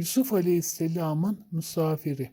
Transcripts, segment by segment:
Yusuf Aleyhisselam'ın misafiri.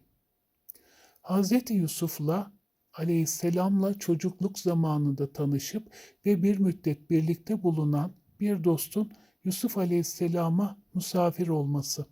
Hazreti Yusuf'la Aleyhisselam'la çocukluk zamanında tanışıp ve bir müddet birlikte bulunan bir dostun Yusuf Aleyhisselam'a misafir olması.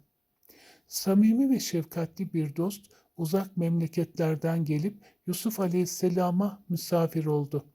Samimi ve şefkatli bir dost uzak memleketlerden gelip Yusuf Aleyhisselam'a misafir oldu.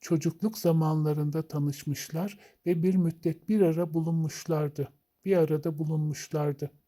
Çocukluk zamanlarında tanışmışlar ve bir müddet bir ara bulunmuşlardı. Bir arada bulunmuşlardı.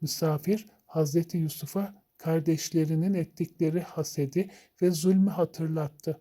Misafir Hazreti Yusuf'a kardeşlerinin ettikleri hasedi ve zulmü hatırlattı.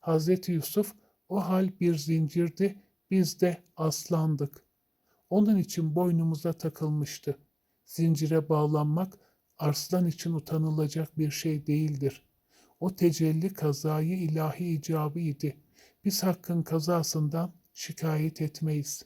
Hazreti Yusuf o hal bir zincirdi, biz de aslandık. Onun için boynumuza takılmıştı. Zincire bağlanmak arslan için utanılacak bir şey değildir. O tecelli kazayı ilahi icabı idi. Biz hakkın kazasından şikayet etmeyiz.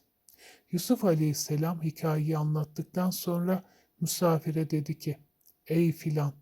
Yusuf aleyhisselam hikayeyi anlattıktan sonra misafire dedi ki, Ey filan,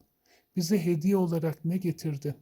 bize hediye olarak ne getirdin?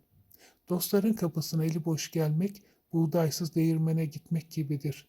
Dostların kapısına eli boş gelmek, buğdaysız değirmene gitmek gibidir.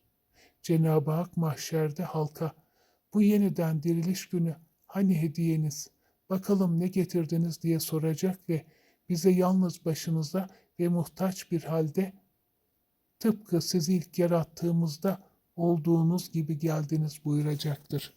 Cenab-ı Hak mahşerde halka, bu yeniden diriliş günü hani hediyeniz, bakalım ne getirdiniz diye soracak ve bize yalnız başınıza ve muhtaç bir halde tıpkı sizi ilk yarattığımızda olduğunuz gibi geldiniz buyuracaktır.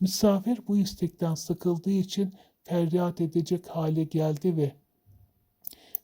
Misafir bu istekten sıkıldığı için feryat edecek hale geldi ve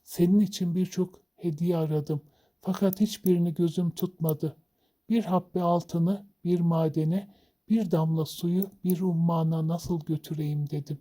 senin için birçok hediye aradım fakat hiçbirini gözüm tutmadı. Bir habbe altını, bir madene, bir damla suyu bir ummana nasıl götüreyim dedim.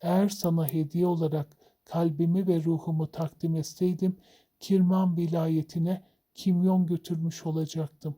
Eğer sana hediye olarak kalbimi ve ruhumu takdim etseydim, Kirman vilayetine kimyon götürmüş olacaktım.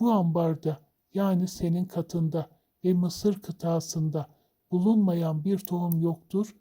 Bu ambarda yani senin katında ve Mısır kıtasında bulunmayan bir tohum yoktur.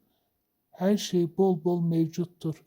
Her şey bol bol mevcuttur.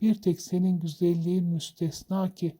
Bir tek senin güzelliğin müstesna ki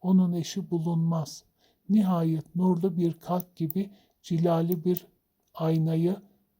onun eşi bulunmaz. Nihayet nurlu bir kalp gibi cilali bir aynayı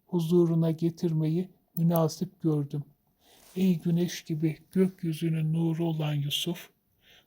huzuruna getirmeyi münasip gördüm. Ey güneş gibi gökyüzünün nuru olan Yusuf,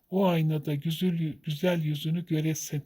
o aynada güzel, güzel yüzünü göresin.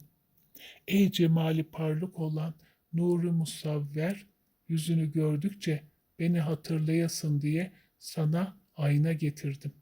Ey cemali parlık olan nuru musavver, yüzünü gördükçe beni hatırlayasın diye sana ayna getirdim.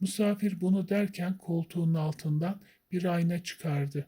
Misafir bunu derken koltuğunun altından bir ayna çıkardı.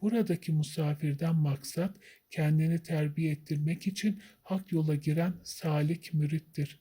Buradaki misafirden maksat kendini terbiye ettirmek için hak yola giren salik mürittir.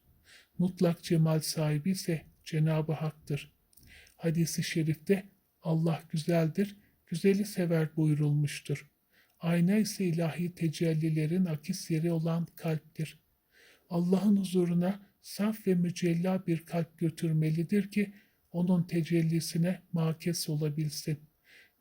Mutlak cemal sahibi ise Cenab-ı Hak'tır. Hadisi şerifte Allah güzeldir, güzeli sever buyurulmuştur. Ayna ise ilahi tecellilerin akis yeri olan kalptir. Allah'ın huzuruna saf ve mücella bir kalp götürmelidir ki onun tecellisine makes olabilsin.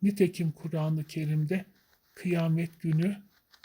Nitekim Kur'an-ı Kerim'de kıyamet günü,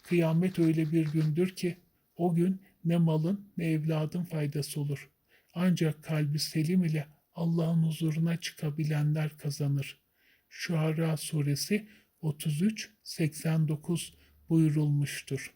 kıyamet öyle bir gündür ki o gün ne malın ne evladın faydası olur. Ancak kalbi selim ile Allah'ın huzuruna çıkabilenler kazanır. Şuara suresi 33-89 buyurulmuştur.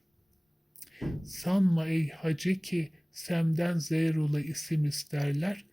Sanma ey hacı ki semden zeyrula isim isterler,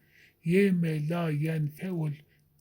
yeme la yenfeul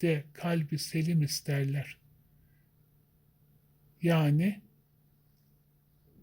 de kalbi selim isterler. Yani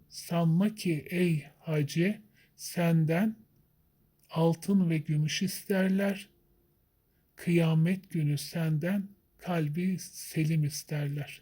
sanma ki ey hacı senden altın ve gümüş isterler, kıyamet günü senden kalbi selim isterler.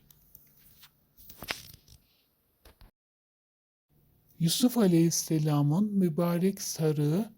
Yusuf Aleyhisselam'ın mübarek sarığı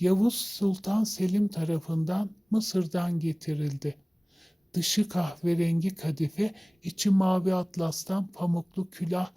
Yavuz Sultan Selim tarafından Mısır'dan getirildi. Dışı kahverengi kadife, içi mavi atlastan pamuklu külah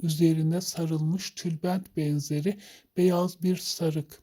üzerine sarılmış tülbent benzeri beyaz bir sarık.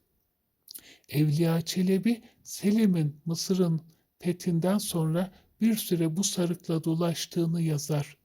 Evliya Çelebi, Selim'in Mısır'ın fethinden sonra bir süre bu sarıkla dolaştığını yazar.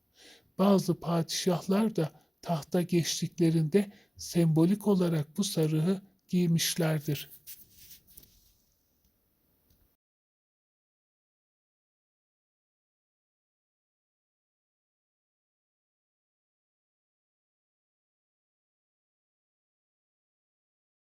Bazı padişahlar da tahta geçtiklerinde sembolik olarak bu sarığı giymişlerdir.